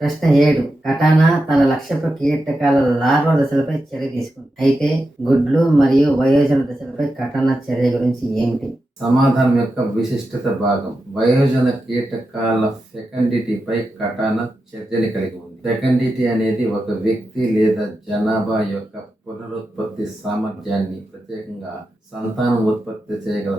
ప్రశ్న ఏడు. కటానా తన లక్ష్యపు కీటకాల లార్వ దశలపై చర్య తీసుకుంది. అయితే గుడ్లు మరియు వయోజన దశలపై కటానా చర్య గురించి ఏమిటి? సమాధానం యొక్క విశిష్టత భాగం. వయోజన కీటకాల ఫెకండిటీపై కటాన చర్యని కలిగి ఉంది. ఫెకండిటీ అనేది ఒక వ్యక్తి లేదా జనాభా యొక్క పునరుత్పత్తి సామర్థ్యాన్ని ప్రత్యేకంగా సంతానం ఉత్పత్తి చేయగల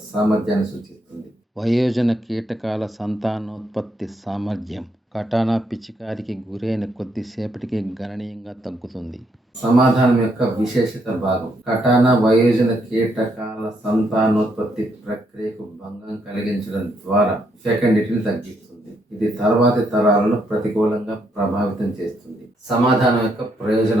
సామర్థ్యాన్ని సూచిస్తుంది. వయోజన కీటకాల సంతానోత్పత్తి సామర్థ్యం కటానా పిచికారికి గురైన కొద్దిసేపటికి గణనీయంగా తగ్గుతుంది. సమాధానం యొక్క విశేషత భాగం. కటానా వయోజన కీటకాల సంతానోత్పత్తి ప్రక్రియకు భంగం కలిగించడం ద్వారా ఫెకండిటీని తగ్గిస్తుంది. ఇది తర్వాతి తరాలను ప్రతికూలంగా ప్రభావితం చేస్తుంది. సమాధానం యొక్క ప్రయోజన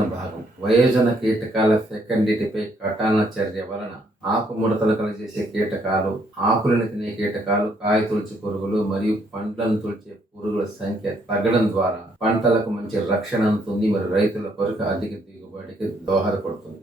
భాగం. వయోజన కీటకాల సెకండిటీపై కటానా చర్య వలన ఆకు ముడతలు కలిగేసే కీటకాలు ఆకులను తినే కీటకాలు కాయ తుల్చి పురుగులు మరియు పండ్లను తుల్చే పురుగుల సంఖ్య తగ్గడం ద్వారా పంటలకు మంచి రక్షణ అందుతుంది. మరియు రైతుల కొరకు అధిక దిగుబడికి దోహదపడుతుంది.